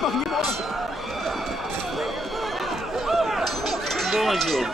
Bonjour,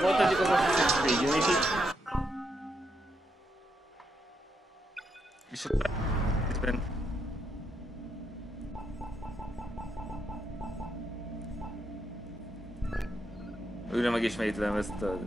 volta de conversa com o gente. Deixa eu... Újra megismétlem ezt a...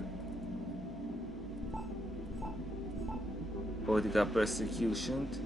Political persecution-t.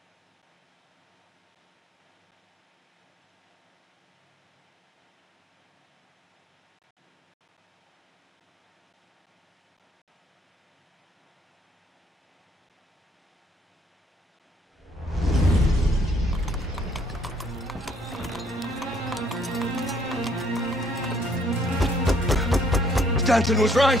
Stanton was right.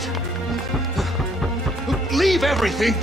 Leave everything.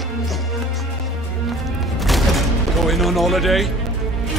Going on holiday?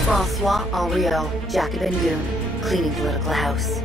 Francois Henriot, Jacobin Goon, cleaning political house.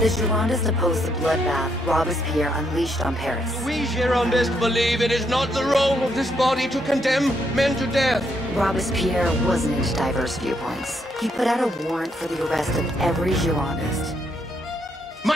The Girondists opposed the bloodbath Robespierre unleashed on Paris. We Girondists believe it is not the role of this body to condemn men to death. Robespierre wasn't into diverse viewpoints. He put out a warrant for the arrest of every Girondist.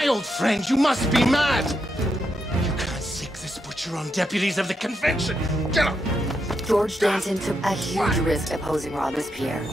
My old friend, you must be mad! You can't sick this butcher on deputies of the convention! Get up! George Danton took a huge risk opposing Robespierre.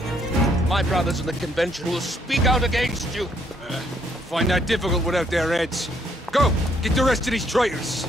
My brothers in the convention will speak out against you! Uh, find that difficult without their heads. Go! Get the rest of these traitors!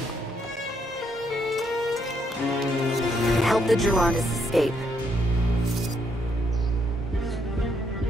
Help the Girondists escape.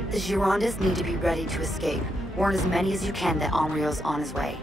The Girondists need to be ready to escape. Warn as many as you can that Henriot's on his way.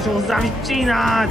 願いザビッチーナ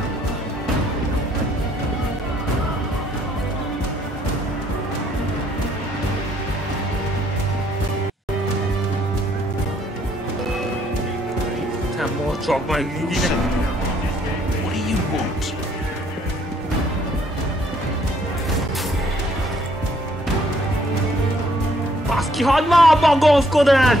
abba a gonoszkodást!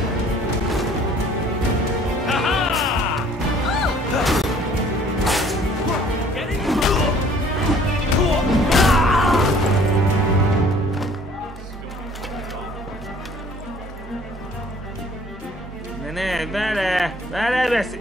Ne, ne, vele! Vele beszél!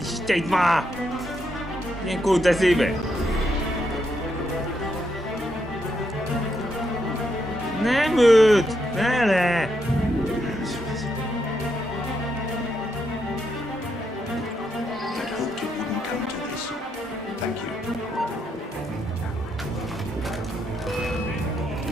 Isten már! Milyen kód eszébe?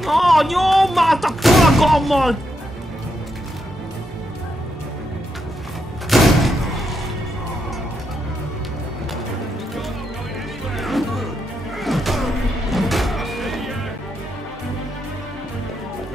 Na, nyom már a kolagammal!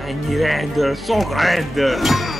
Ennyi rendőr, sok rendőr!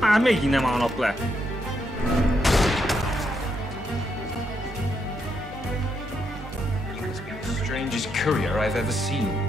Már még nem állnak le. Strangest courier I've ever seen.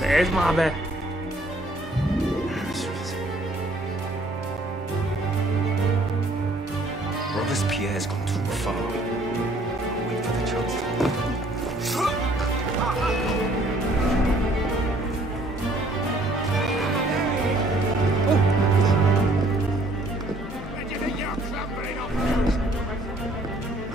Fejezd my be!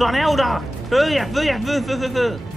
udane, uda! Öf, öf, öf, öf, öf, öf.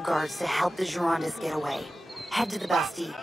The guards to help the Girondists get away. Head to the Bastille.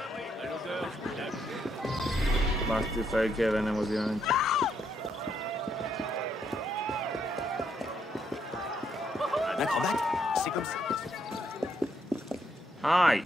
Basti fel kell vennem az irányt. L'acrobate, c'est comme ça. Állj!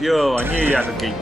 Io a nyílját a ki.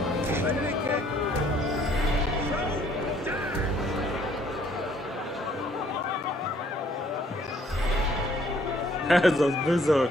Ez az bizony.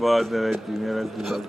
باز نوشتی نوشتی باز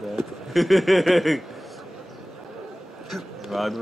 بعد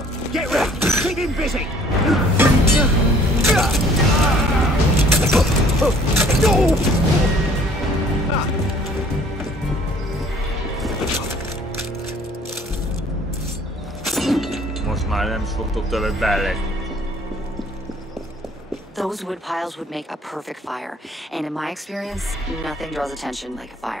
would make a perfect fire. And in my experience, nothing draws attention like a fire.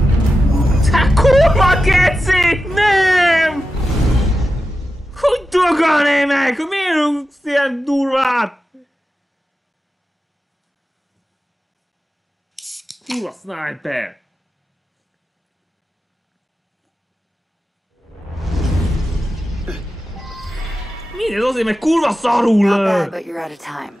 Not bad, but you're out of time.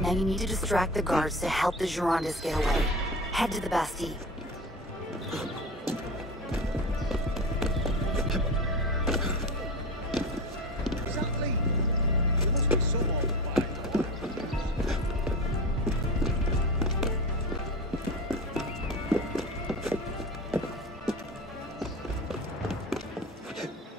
Now you need to distract the guards to help the Girondists get away. Head to the Bastille.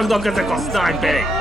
Bundle because it costs 9 big.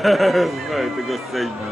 Знаю, ты господи.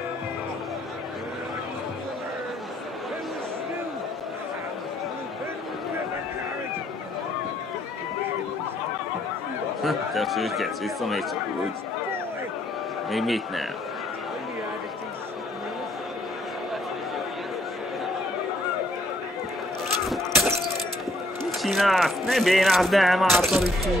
Ne bénázd el már, Torikú!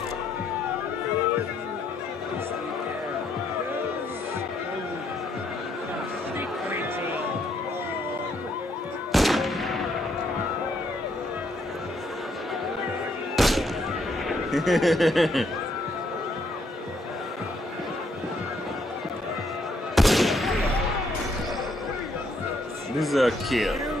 This is a kill.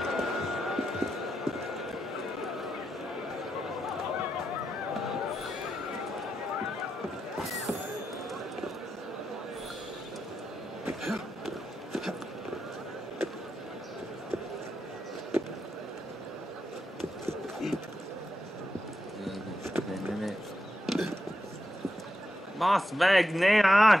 Basz meg, ne állj!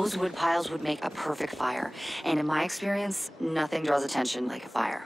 Those wood piles would make a perfect fire. And in my experience, nothing draws attention like a fire.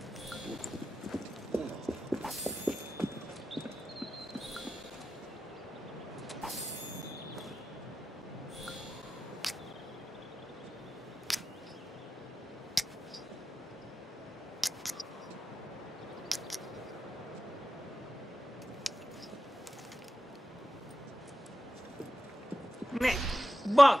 Ba...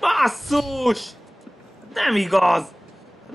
Basszus! Nem igaz!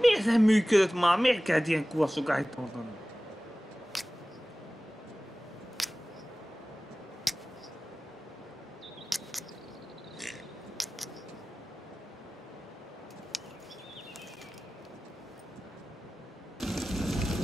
Miért nem működött már? Miért kellett ilyen kurva sokáig tartani?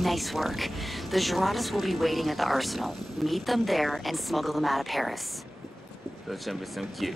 Nice work. The Girondists will be waiting at the arsenal. Meet them there and smuggle them out of Paris. Sem veszem ki.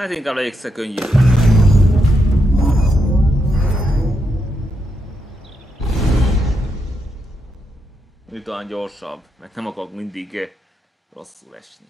Hát inkább legyek szekönnyű. Ő talán gyorsabb, mert nem akarok mindig rosszul esni.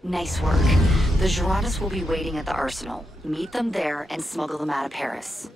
Nice work. The Girondists will be waiting at the arsenal. Meet them there and smuggle them out of Paris.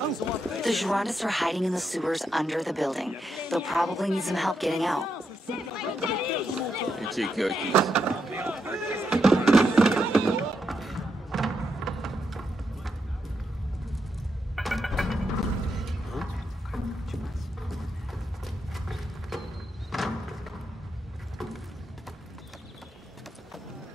The Girondists are hiding in the sewers under the building. They'll probably need some help getting out.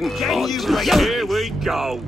Didn't Can you break? Here we go.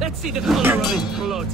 Let's see the color of his blood.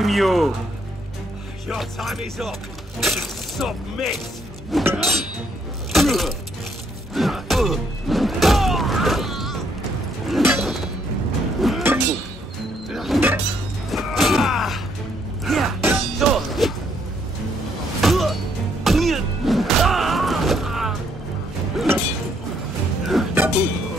I'm you.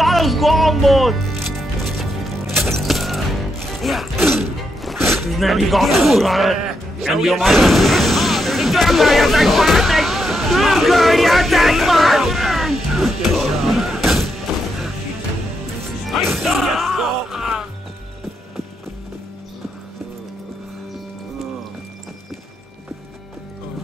már szaros gombot? Nem igaz, kurva! Nem nyomod! Dögöljetek már meg! Dögöljetek már!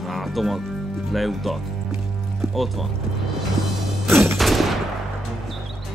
Látom a leutat. Ott van.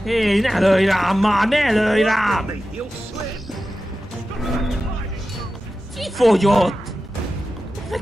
Hé, ne lőj rám már, ne lőj rám!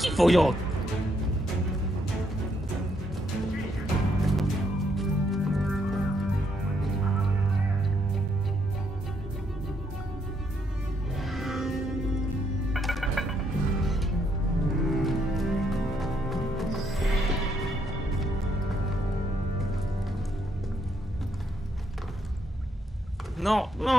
Ki fogyott?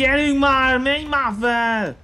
Gyerünk már, menj már fel!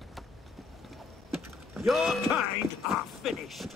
Your kind are finished.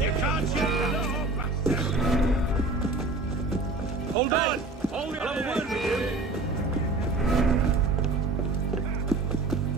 You can't shut the door, bastard. Hold on. Hold I'll have a word with you.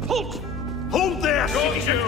Halt! Hold there, citizen!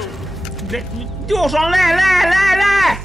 De, gyorsan le, le, le, le!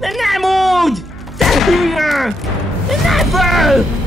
De nem úgy! Te hülye! De ne föl!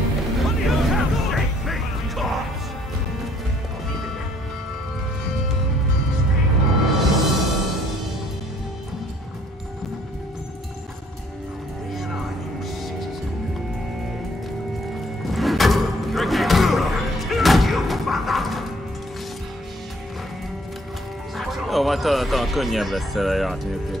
Őket.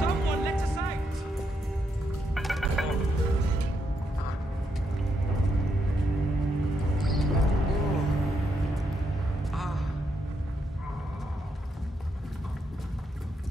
Someone let us out!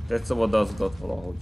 Tett szabad az utat valahogy.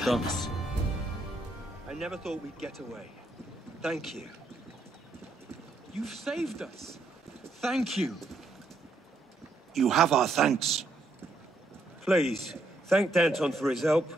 Megcsináltam. I never thought we'd get away. Thank you. You've saved us. Thank you. You have our thanks. Please, thank Danton for his help.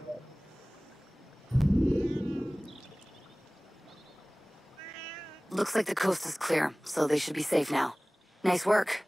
Looks like the coast is clear, so they should be safe now. Nice work.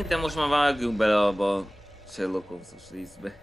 Szerintem most már vágjunk bele abba a Sherlock Holmes-os részbe.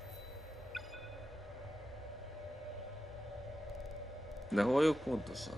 De hol vagyok pontosan?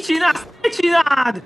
Mit csinálsz? Mit csináld?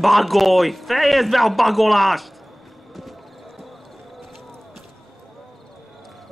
Bagolj! Fejezd be a bagolást!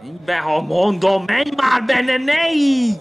Menj be, ha mondom, menj már benne, ne így!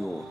Jó.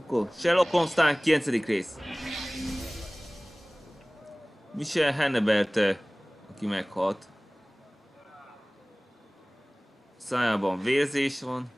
Akkor Sherlock Holmes talán 9. rész. Michel aki meghalt. Szájában vérzés van.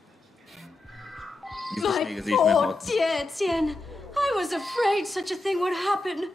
My poor dear Tien. I was afraid such a thing would happen.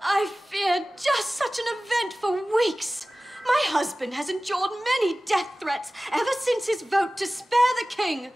I feared just such an event for weeks. My husband has endured many death threats ever since his vote to spare the king.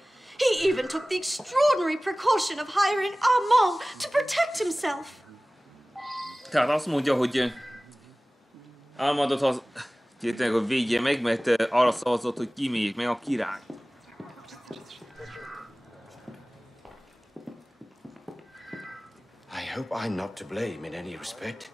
He even took the extraordinary precaution of hiring Armand to protect himself. Tehát azt mondja, hogy eh, az kértek, hogy védje meg, mert eh, arra szavazott, hogy kíméljék meg a király. I hope I'm not to blame in any respect.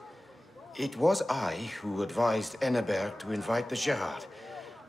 It was I who advised Enneberg to invite the Gerard.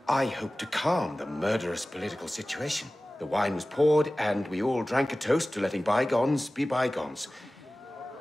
I hoped to calm the murderous political situation. The wine was poured, and we all drank a toast to letting bygones be bygones.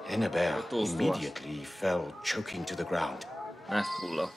Hennebert toast was. immediately fell choking to the ground. Megfulladt.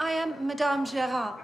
I am Madame Gerard.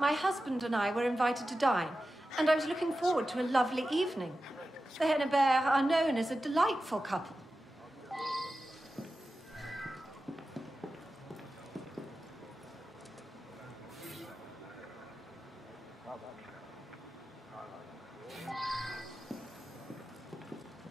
My husband and I were invited to dine, and I was looking forward to a lovely evening. The Hennebert are known as a delightful couple.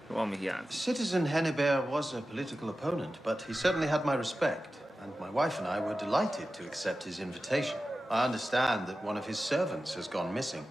Valami hiányzik. Citizen Hennebert was a political opponent, but he certainly had my respect, and my wife and I were delighted to accept his invitation. I understand that one of his servants has gone missing.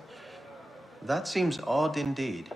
That seems odd indeed.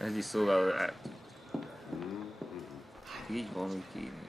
Ez is szolgáló eltűnt. Így van, úgy kéne.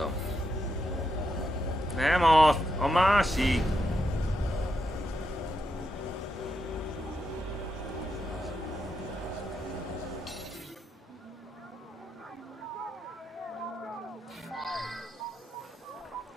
Tudtam. Nem az, a másik.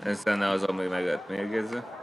Ez lenne az, ami meg lett mérgezve.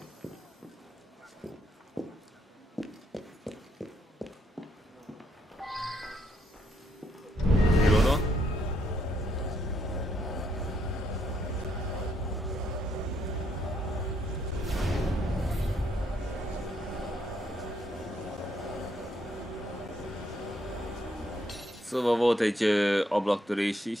Szóval volt egy ö, ablaktörés is.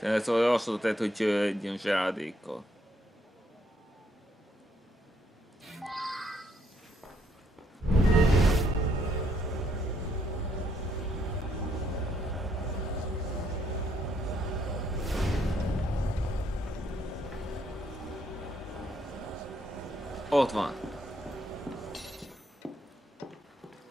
Tehát szóval javaslatot tett, hogy egy ilyen zsárádékkal.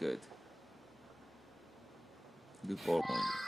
good. Good ball.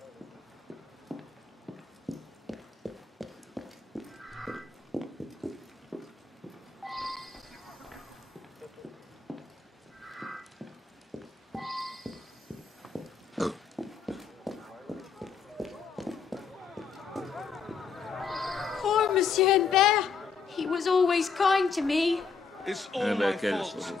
To me. It's Ember kedves volt.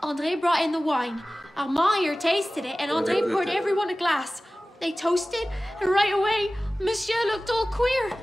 Andre brought in the wine. Armand here tasted it, and Andre poured everyone a glass. They toasted, and right away, Monsieur looked all queer.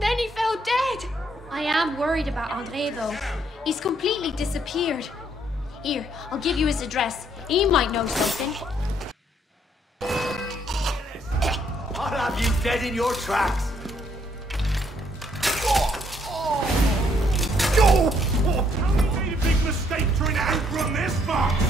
Then he fell dead. I am worried about Andre, though. He's completely disappeared. Here, I'll give you his address. He might know something. I'll have you dead in your tracks. How we made a big mistake trying to outrun this box!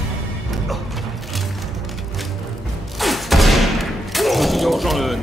Gyorsan.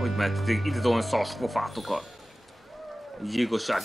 Hogy pofátokat. Gyilkosság.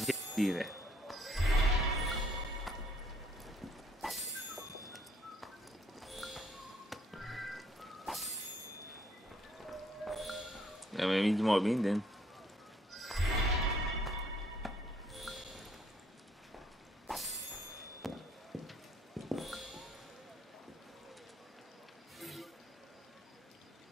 Ja, mert így ma minden.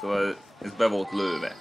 Szóval ez be volt lőve.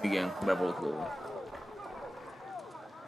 Igen, be volt lőve.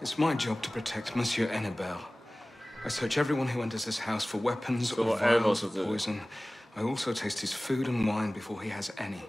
It's my job to protect Monsieur Annabelle. I search everyone who enters this house for weapons So or else vials of poison. I also taste his food and wine before he has any.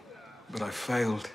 But I failed.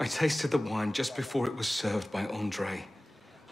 I tasted the wine just before it was served by Andre.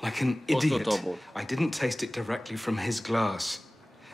Like an idiot. I didn't taste it directly from his glass.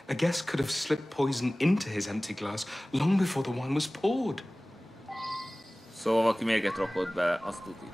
A guest could have slipped poison into his empty glass long before the wine was poured. Szóval valaki mérget rakott bele, azt tudni.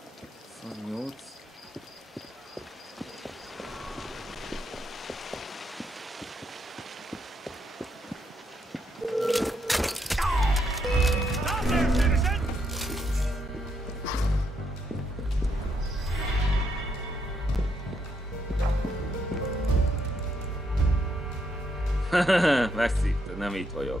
Megszívtad, nem itt vagyok.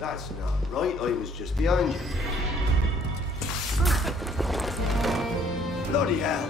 That's not right. I was just behind you. Bloody hell.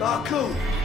Ah, cool.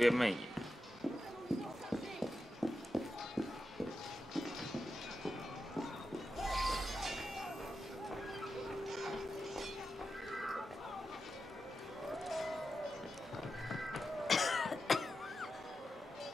Így följebb menjünk.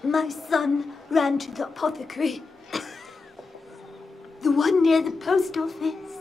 My son ran to the apothecary. the one near the post office.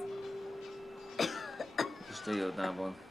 Most a irodában.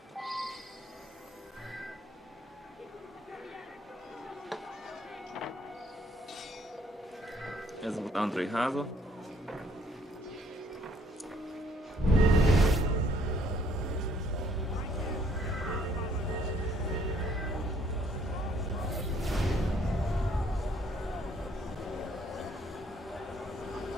Android Hazel,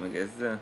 magasin.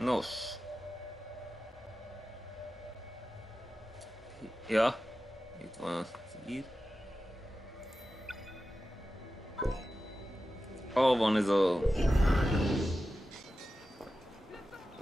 Nos. E vamos seguir. Oh, van ez a...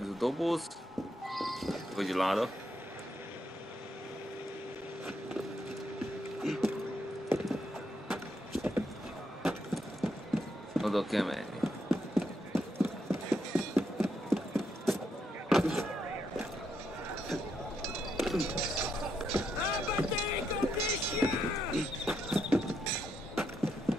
Ez a doboz. Vagy láda. book him in.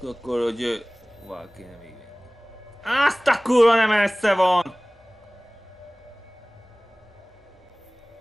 Lássuk akkor, hogy... kéne még menni. Azt a kurva nem messze van!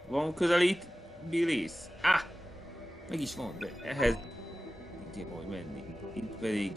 Van közel itt Billis? Ah! Meg is van, de ehhez... Így kell majd menni. Itt pedig...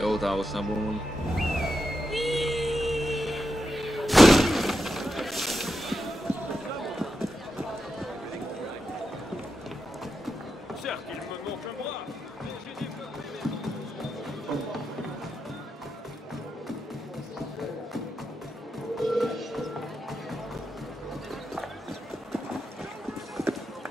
Eu dá o sabão.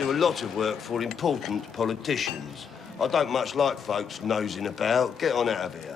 Do a lot of work for important politicians. I don't much like folks nosing about. Get on out of here.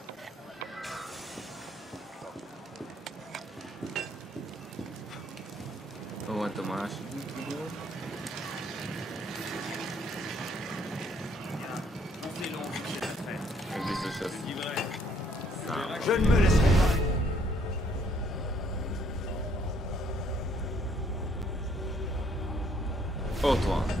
Oh, toi.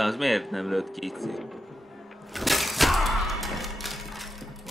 Az? Miért nem lőtt ki itt?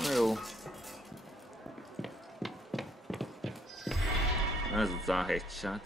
Na jó. Ez az a headshot.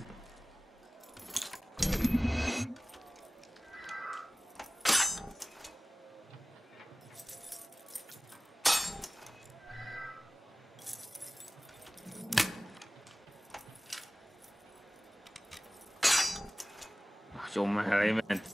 Nagyon mellé ment.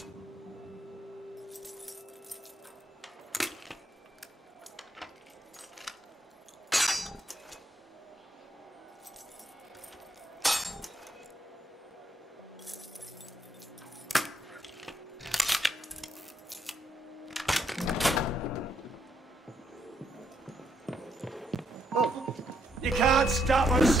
not stop us.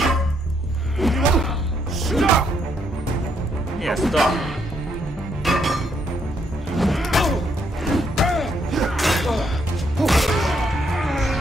You won't stop. Не, стоп.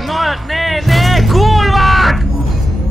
No, не, не, кулак!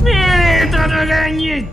Бери, догони!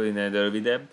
Clint Edelvidem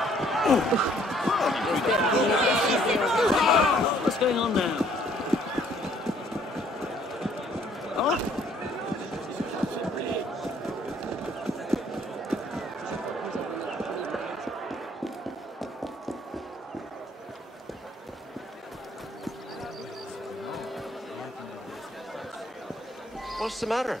What's the matter?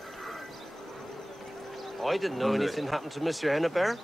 I didn't know mm, anything happened to Monsieur Hennebert.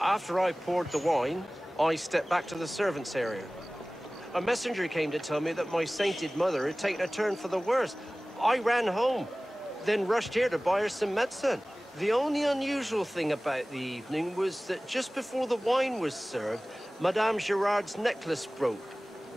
After I poured the wine, I stepped back to the servants' area. A messenger came to tell me that my sainted mother had taken a turn for the worse. I ran home, then rushed here to buy her some medicine. The only unusual thing about the evening was that just before the wine was served, Madame Gerard's necklace broke.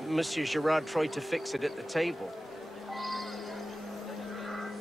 Monsieur Gerard tried to fix it at the table.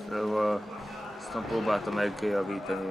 Szóval aztán próbáltam megjavítani.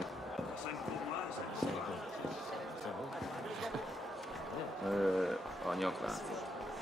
A nyaklát.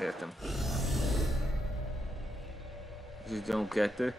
Értem. Ez itt 2.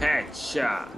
Headshot.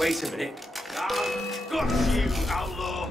Wait a minute. I've got you, outlaw!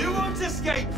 You won't escape!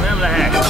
Nem lehet.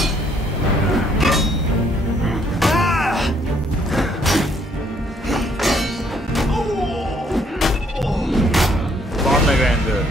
Van meg rendőr.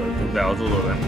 Öltük be az oldalra.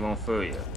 won't fool you.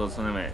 Hanem ez.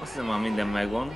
Azt hiszem már minden megvan.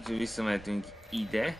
Úgyhogy visszamehetünk ide.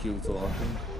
Kiutolhatunk.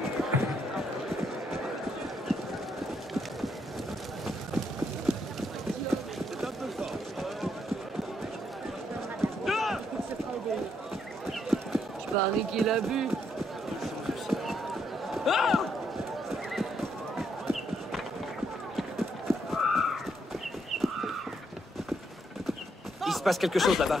Il se passe quelque chose là-bas.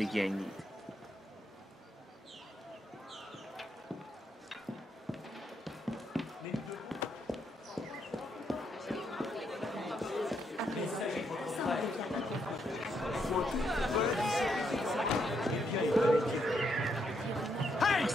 De miért fénylik ennyit?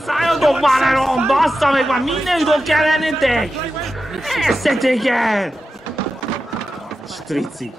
Szálljatok már el, Ron, bassza meg már mindenütt kell lennetek! Eszetek el! Strici.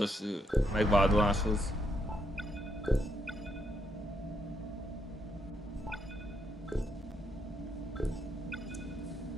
Ö, megvádoláshoz.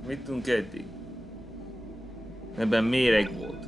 Mit tudunk eddig? Ebben méreg volt.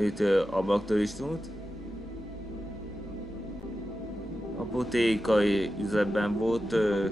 Itt ö, ablaktöristút. Apotékai üzletben volt ö,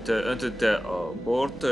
Hát öntötte a bort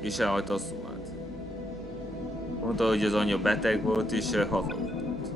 és elhagyta a szobát. Mondta, hogy az anyja beteg volt és hazudott.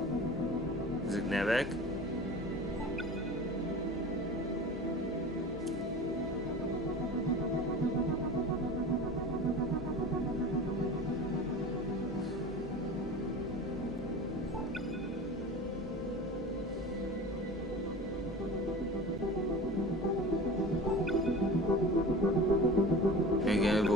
Ezek nevek.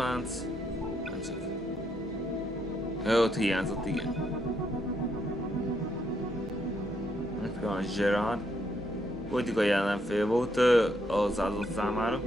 Nyaklánc. Nem csak. Jó, ott hiányzott, igen. Itt van Gerard. Politikai ellenfél volt az áldott számára.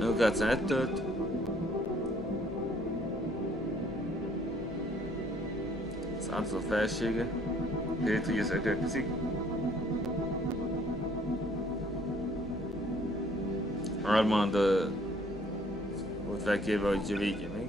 Őket ettőt. Az áldozat felsége. Két, hogy ötzik. Armand uh, volt felkérve, hogy vigye még.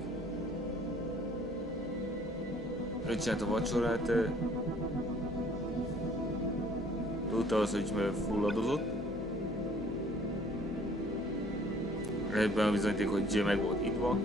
Ő a vacsorát. Tudta az, hogy fulladozott. Ebben a bizonyíték, hogy meg volt itt van.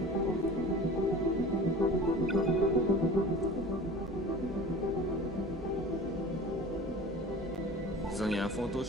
Ez olyan fontos.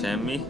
Semmi.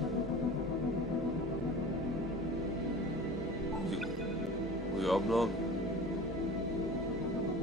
Új- ablak.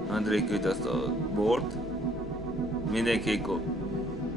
André küld azt a bort. Mindenki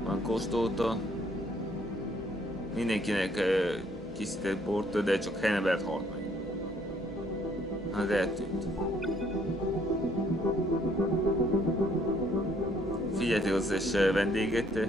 van kóstolta. Mindenkinek ö, készített bort, de csak Hennebert halt meg. Hát eltűnt. Figyelték az összes vendéget,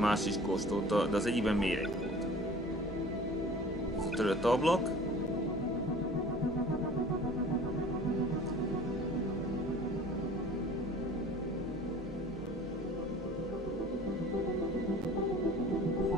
más is kóstolta, de az egyikben méreg volt. Ez a törött ablak.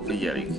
Figyelik.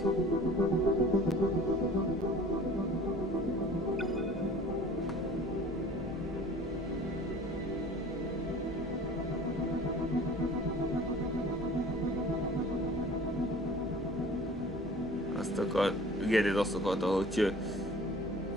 Geded azt akarta, hogy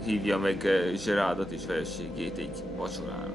hívja meg Gerardot és feleségét egy vacsorára.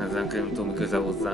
Ezen nem tudom, köze hozzá.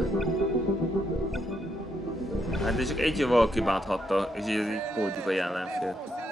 Hát de csak egy valaki bánthatta, és ez így pódjuk a jelenfél.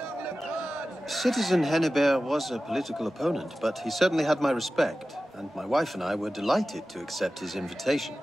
Citizen Hennebert was a political opponent, but he certainly had my respect, and my wife and I were delighted to accept his invitation.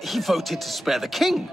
He voted to spare the king.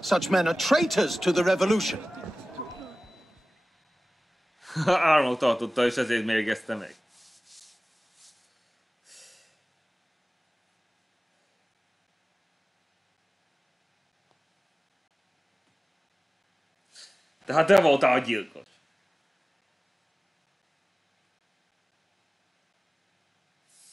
Such men are traitors to the revolution. Arnold tartotta, és ezért mérgezte meg. Tehát te voltál a gyilkos.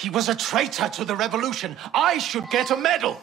He was a traitor to the revolution. I should get a medal.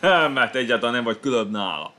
Nem, mert egyáltalán nem vagy különb nála.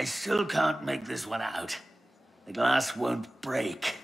I still can't make this one out. The glass won't break.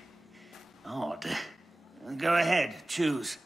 Odd. Go ahead, choose.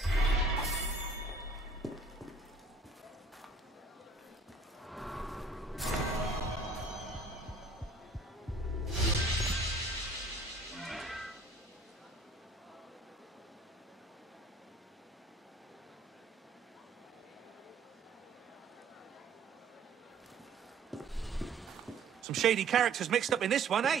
Shady characters mixed up in this one, eh?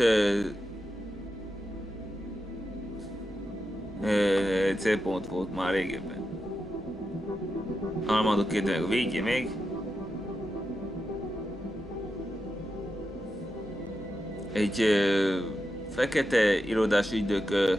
Ö, célpont volt már régebben. Armando kérde meg a végén még. Egy ö, fekete irodás ügynök ö,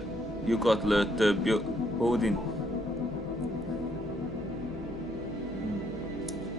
lyukat lőtt ö, Bio- Bodin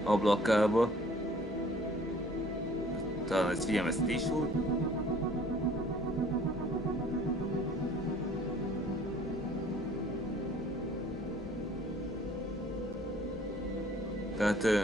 ablakába. Talán ez figyelmeztetés volt. Ö,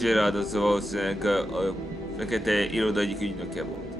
Gerard az valószínűleg a, a fekete iroda egyik ügynöke volt.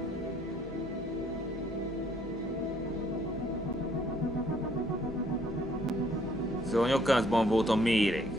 Szóval a nyakáncban volt a méreg.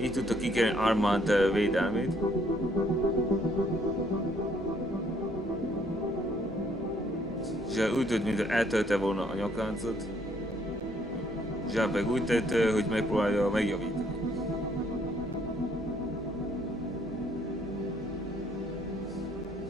Így tudta kikerülni Armand védelmét. Mintha úgy tűnt, mintha eltölte volna a nyakáncot. Zsábeg úgy tett, eh, hogy megpróbálja megjavítani.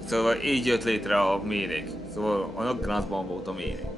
Szóval így jött létre a méreg. Szóval a nakráncban volt a méreg.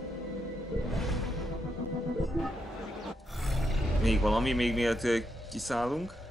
Még valami, még miért eh, kiszállunk?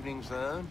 evening's their.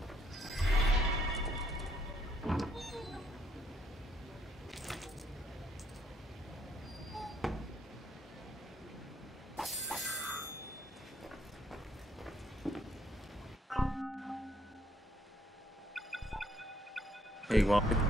Hey, welcome.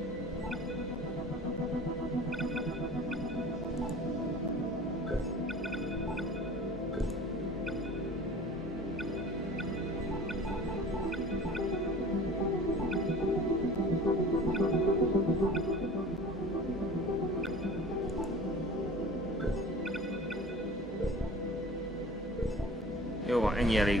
အင်ဂျင်လေး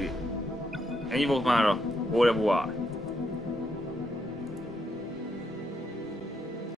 အင်ဂျင်ဘုံမှာတော့ဘိုးလည်းဘိုးက